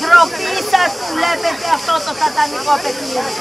Ντροπή σας που βλέπετε αυτό το σατανικό παιχνίδι.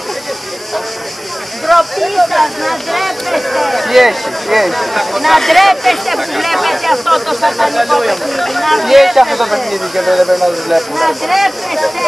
Ντροπή σας να ντρέπεστε. Τι έχει, τι έχει. Να ντρέπεστε που βλέπετε αυτό το σατανικό παιχνίδι. Να Τι έχει αυτό το παιχνίδι και δεν πρέπει να το βλέπουμε; Να ντρέπεστε.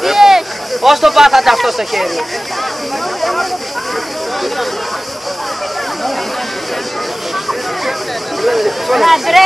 Τι έχει. Πώς το πάθατε αυτό στο χέρι; Να ντρέπεστε,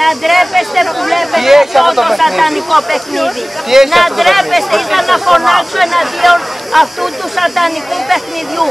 να ντρέπεστε που Τι βλέπετε έχει αυτό αυτό το το παιχνίδι; σατανικό παιχνίδι. Τι έχει Να αυτό το ντρέπεστε, ήθελα να φωνάξω εναντίον αυτού του σατανικού παιχνιδιού.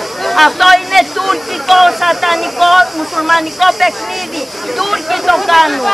Αυτό είναι τουρκικό, σατανικό, μουσουλμανικό παιχνίδι. Τούρκοι το κάνουν.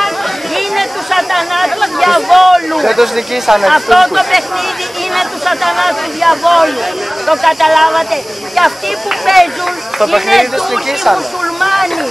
Είναι του σατανά του διαβόλου. Δεν τους νικήσανε τους Αυτό το Τούρκους. παιχνίδι είναι του σατανά του διαβόλου. Το καταλάβατε. Και αυτοί που παίζουν Το είναι παιχνίδι τους Τούρκοι νικήσανε. μουσουλμάνοι.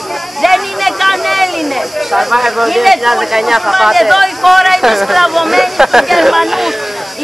Δεν είναι καν Έλληνες. Survivor Είναι 2019 θα Τούρκοι, πάτε. Εδώ η χώρα είναι σκλαβωμένη στους Γερμανούς.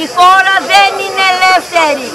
Η χώρα δεν είναι ελεύθερη.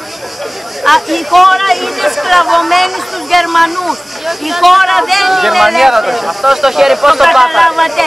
Α, Η χώρα είναι σκλαβωμένη στους Γερμανούς. Η χώρα δεν είναι Γερμανία θα το ελεύθερη. έχει. Αυτό στο χέρι πώς το πάθατε; καταλάβατε.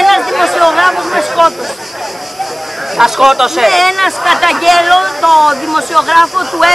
Ένας δημοσιογράφος με σκότωσε. Σας σκότωσε. Είναι ένας καταγγέλων, το δημοσιογράφο του Ε,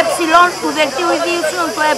του δελτίου ειδήσεων του Ε,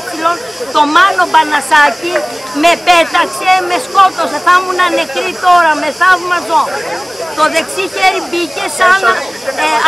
το Μάνο Μπανασάκη, με πέταξε, με σκότωσε. Θα ήμουν νεκρή τώρα, με θαύμαζω. Το δεξί χέρι μπήκε σαν ε,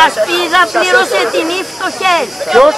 ασπίδα, πλήρωσε την ύφη το χέρι. Ποιος;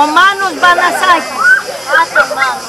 Ο Μάνος Μπανασάκης.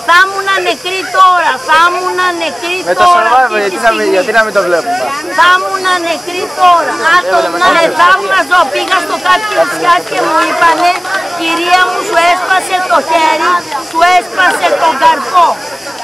Θα ήμουν νεκρή τώρα, θα ήμουν νεκρή Με το τώρα. survivor, αυτή τη γιατί να, μην- στιγμή. γιατί να μην το βλέπουμε. Θα ήμουν νεκρή τώρα. Με θαύμαζω, πήγα στο κάτι της σκιάς και μου είπανε κυρία μου σου έσπασε το χέρι, σου έσπασε τον καρπό.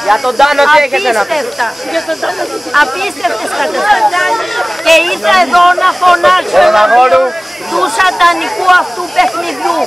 Για τον Τάνο τι έχετε να πείτε. Απίστευτα. Απίστευτες καταστάσεις. Και ήρθα εδώ να φωνάξω Έλα, αγόρου. Του σατανικού αυτού παιχνιδιού.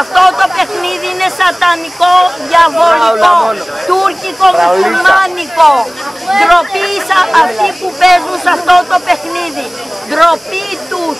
Αυτό το παιχνίδι είναι σατανικό, διαβολικό, τουρκικό, μουσουλμάνικο. Ντροπή σα- αυτοί που παίζουν σε αυτό το παιχνίδι. Ντροπή τους.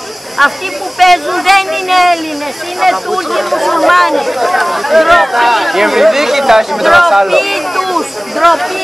Αυτοί που παίζουν δεν είναι Έλληνες, είναι Τούρκοι μουσουλμάνοι. Ντροπή Η Ευρυδίκη θα έχει με το βασάλο. Ντροπή τους, ντροπή τους.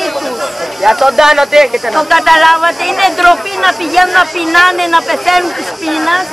Για τον Τάνο τι έχετε να Το καταλάβατε, είναι ντροπή να πηγαίνουν να πεινάνε, να πεθαίνουν της πείνας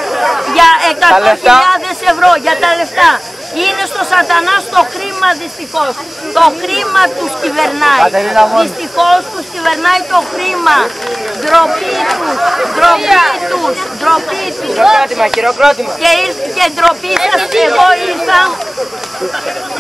για λεφτά. 100.000 ευρώ, για τα λεφτά. Είναι στο σατανά στο χρήμα δυστυχώς. Το χρήμα τους κυβερνάει. Κατερίνα Μόνη. Δυστυχώς τους κυβερνάει το χρήμα. Ντροπή τους, ντροπή τους, ντροπή τους. Χειροκρότημα, χειροκρότημα. Και ήρθε και ντροπή σας, εγώ ήρθα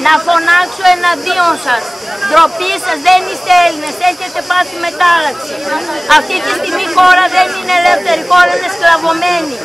να φωνάξω εναντίον σας. Ντροπή σας, δεν είστε Έλληνες, έχετε πάθει μετάλλαξη. Αυτή τη στιγμή η χώρα δεν είναι ελεύθερη, η χώρα είναι σκλαβωμένη.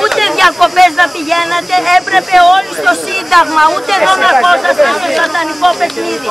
Ούτε διακοπές να πηγαίνατε, έπρεπε όλοι στο Σύνταγμα, ούτε εδώ να ερχόσαστε στο σατανικό παιχνίδι.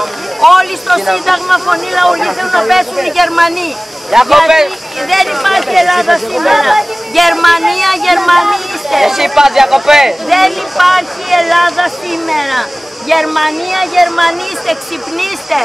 Όλοι στο Σύνταγμα φωνή λαουργή θέλουν να πέσουν οι Γερμανοί. Διακοπές. Γιατί δεν υπάρχει Ελλάδα σήμερα. Γερμανία, Γερμανοί είστε. Εσύ πας διακοπές. Δεν υπάρχει Ελλάδα σήμερα. Γερμανία, Γερμανίστε, ξυπνήστε.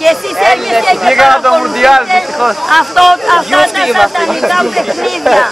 Και εσείς έρχεστε και πήγαν από το παρακολουθείτε Μουντιάλ, δυστυχώς. αυτό, αυτά τα σατανικά παιχνίδια.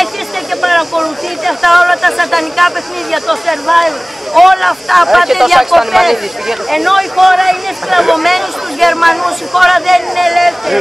Έρχεστε και παρακολουθείτε αυτά όλα τα σατανικά παιχνίδια, το survival. Όλα αυτά πάτε το Σάκης διακοπές. Πανημανίδης, πηγαίνετε. Ενώ η χώρα είναι σκλαβωμένη στους Γερμανούς, η χώρα δεν είναι ελεύθερη.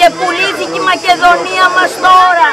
Και πουλήθηκε η Μακεδονία μας τώρα.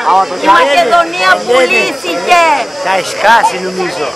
Η Μακεδονία πουλήθηκε. Τα έχει χάσει νομίζω.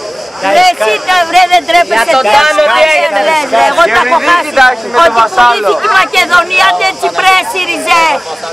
Τα Ρε έχει εσύ χάσει. τα- βρε δεν τρέπεσαι Για τον τι Τάνο τι έχεις έγινε, λες, ρε. Εγώ Η τα έχω Ευρυδίκη χάσει. τα έχει με το Ότι βασάλο. πουλήθηκε η Μακεδονία δεν τσιπρέσυριζε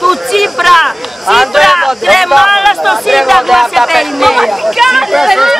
του Τσίπρα. Τσίπρα, Αντρέπονται. κρεμάλα στο Αντρέπονται Σύνταγμα αυτά σε τα περιμένει.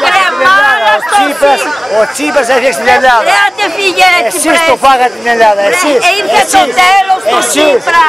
Κρεμάλα Ο στο Τσίπρας, Σύνταγμα. ο Τσίπρας έφτιαξε την Ελλάδα. Ρε άντε φύγε ρε Εσείς Τσιπρές. το φάγατε την Ελλάδα, Ρε, εσείς. Ήρθε το εσείς, τέλος του εσείς. Τσίπρα.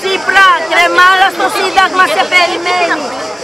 Τσίπρα, κρεμάλα στο Σύνταγμα σε περιμένει.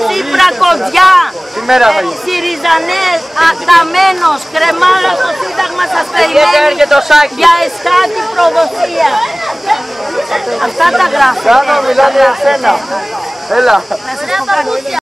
Τσίπρα κοντιά. Τι μέρα θα γίνει. Συριζανέλ, αταμένος, κρεμάλα στο Σύνταγμα σας περιμένει έρχεται ο Σάκης. για εσχάτη προδοσία. Αυτά τα γράφετε. Κάτω μιλάμε για σένα. Έλα. Να σας πω κάτι.